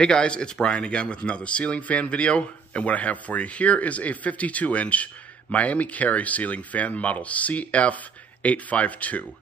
Hey guys, it's Brian again with another ceiling fan video, and what I have for you here is a 52-inch Miami Carey ceiling fan model CF852.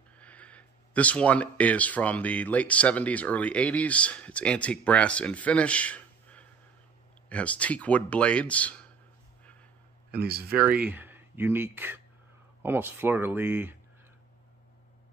This one is from the late 70s, early 80s. It's antique brass and finish. It has teak wood blades and these very unique, almost fleur-de-lis,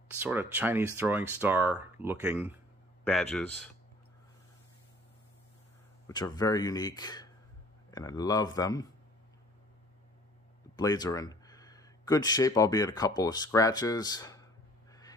sort of Chinese throwing star looking badges which are very unique and I love them. The blades are in good shape, albeit a couple of scratches.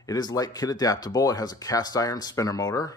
It is light kit adaptable. It has a cast iron spinner motor,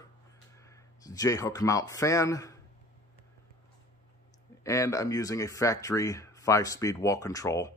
J-hook mount fan, and I'm using a factory five-speed wall control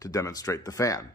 to demonstrate the fan.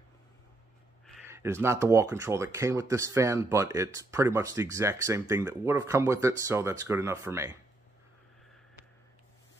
It is not the wall control that came with this fan, but it's pretty much the exact same thing that would have come with it, so that's good enough for me.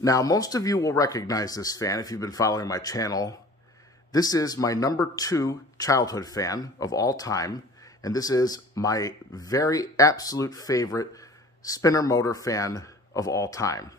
Now, most of you will recognize this fan if you've been following my channel. This is my number two childhood fan of all time, and this is my very absolute favorite spinner motor fan of all time.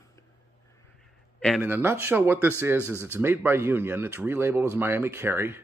And in a nutshell, what this is, is it's made by Union. It's relabeled as Miami Carey,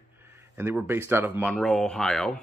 and they were based out of Monroe, Ohio.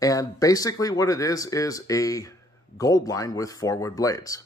And basically what it is, is a gold line with four wood blades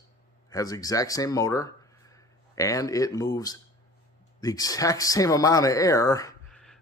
has the exact same motor, and it moves the exact same amount of air,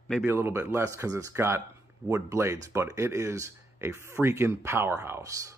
maybe a little bit less because it's got wood blades, but it is a freaking powerhouse.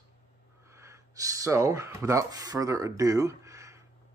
So, without further ado,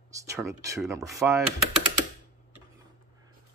let's turn it to number five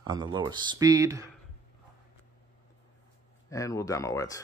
on the lowest speed, and we'll demo it.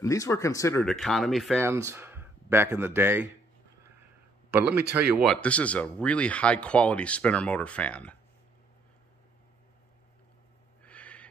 And these were considered economy fans back in the day. But let me tell you what, this is a really high quality spinner motor fan.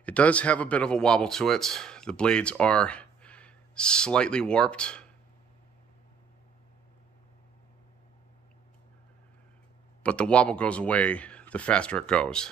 It does have a bit of a wobble to it. The blades are slightly warped. But the wobble goes away the faster it goes.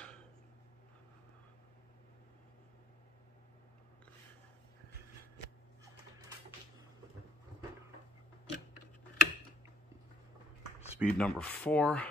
Speed number four.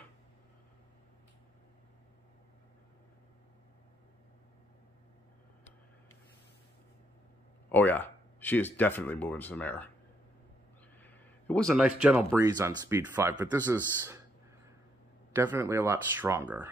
Oh yeah, she is definitely moving some air. It was a nice gentle breeze on speed five, but this is definitely a lot stronger.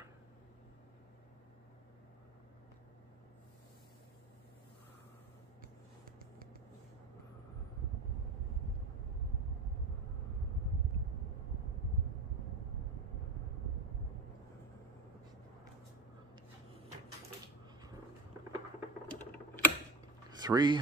Three.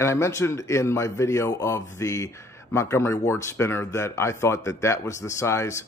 And I mentioned in my video of the Montgomery Ward spinner that I thought that that was the size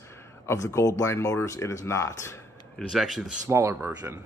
of the Goldline motors. It is not. It is actually the smaller version.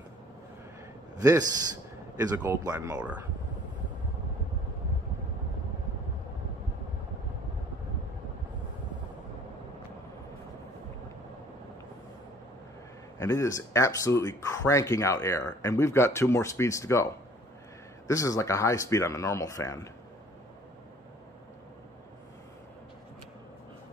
This is a Goldline motor. And it is absolutely cranking out air. And we've got two more speeds to go. This is like a high speed on a normal fan.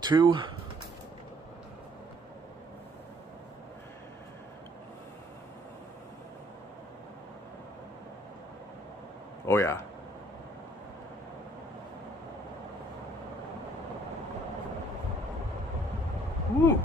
Two. Oh yeah. Woo.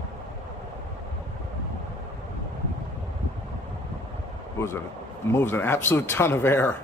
Moves, a, moves an absolute ton of air.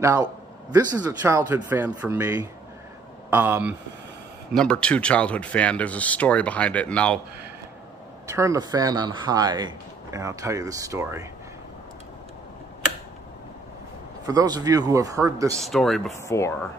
Now, this is a childhood fan for me. Um, number two childhood fan. There's a story behind it, and I'll turn the fan on high, and I'll tell you this story. For those of you who have heard this story before,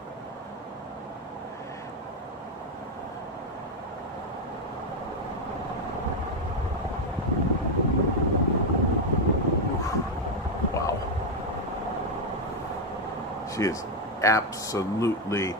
She is absolutely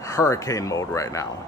hurricane mode right now.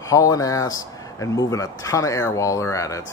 Hauling ass and moving a ton of air while they're at it.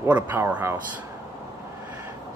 What a powerhouse.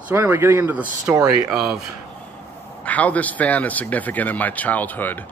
So anyway, getting into the story of how this fan is significant in my childhood.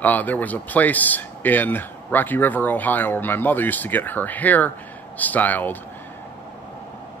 Uh, there was a place in Rocky River, Ohio, where my mother used to get her hair styled.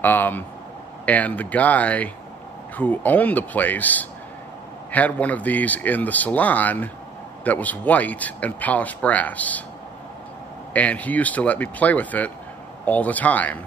Um, and the guy who owned the place had one of these in the salon that was white and polished brass. And he used to let me play with it all the time.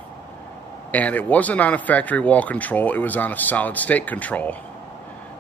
And it wasn't on a factory wall control, it was on a solid state control.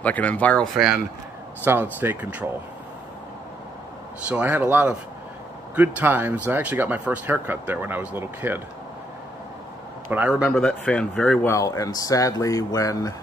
Like an EnviroFan solid state control. So I had a lot of good times. I actually got my first haircut there when I was a little kid. But I remember that fan very well, and sadly, when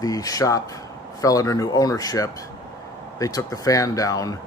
the shop fell under new ownership, they took the fan down,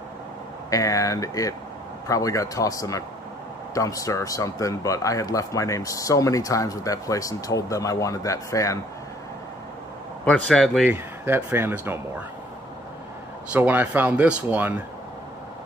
and it probably got tossed in a dumpster or something, but I had left my name so many times with that place and told them I wanted that fan. But sadly, that fan is no more. So when I found this one,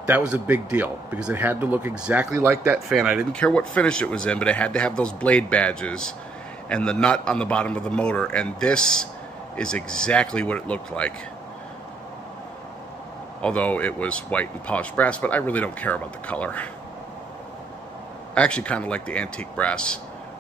that was a big deal because it had to look exactly like that fan. I didn't care what finish it was in, but it had to have those blade badges and the nut on the bottom of the motor. And this is exactly what it looked like. Although it was white and polished brass, but I really don't care about the color. I actually kind of like the antique brass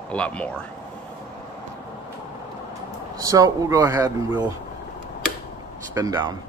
a lot more. So we'll go ahead and we'll spin down.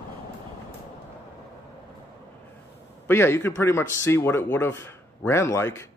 But yeah, you can pretty much see what it would have ran like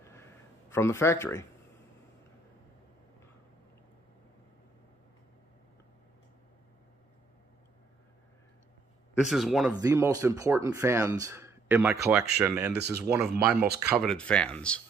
from the factory. This is one of the most important fans in my collection, and this is one of my most coveted fans.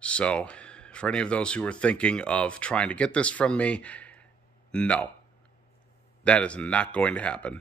So, for any of those who are thinking of trying to get this from me, no. That is not going to happen.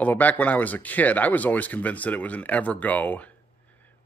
Although back when I was a kid, I was always convinced that it was an Evergo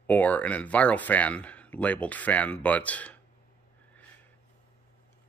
or an EnviroFan labeled fan, but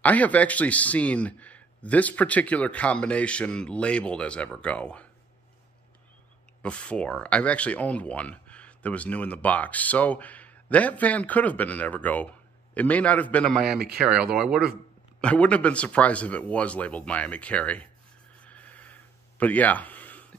I have actually seen this particular combination labeled as Evergo before. I've actually owned one that was new in the box. So that van could have been an Evergo. It may not have been a Miami Carey, although I would have I wouldn't have been surprised if it was labeled Miami Carey. But yeah,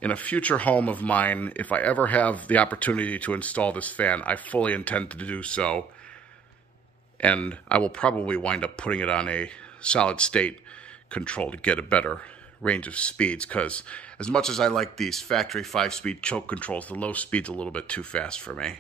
in a future home of mine, if I ever have the opportunity to install this fan, I fully intend to do so. And I will probably wind up putting it on a solid state control to get a better range of speeds because as much as I like these factory 5-speed choke controls, the low speed's a little bit too fast for me.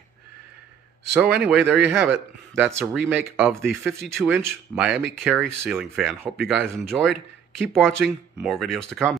So anyway, there you have it. That's a remake of the 52-inch Miami Carey ceiling fan. Hope you guys enjoyed. Keep watching. More videos to come.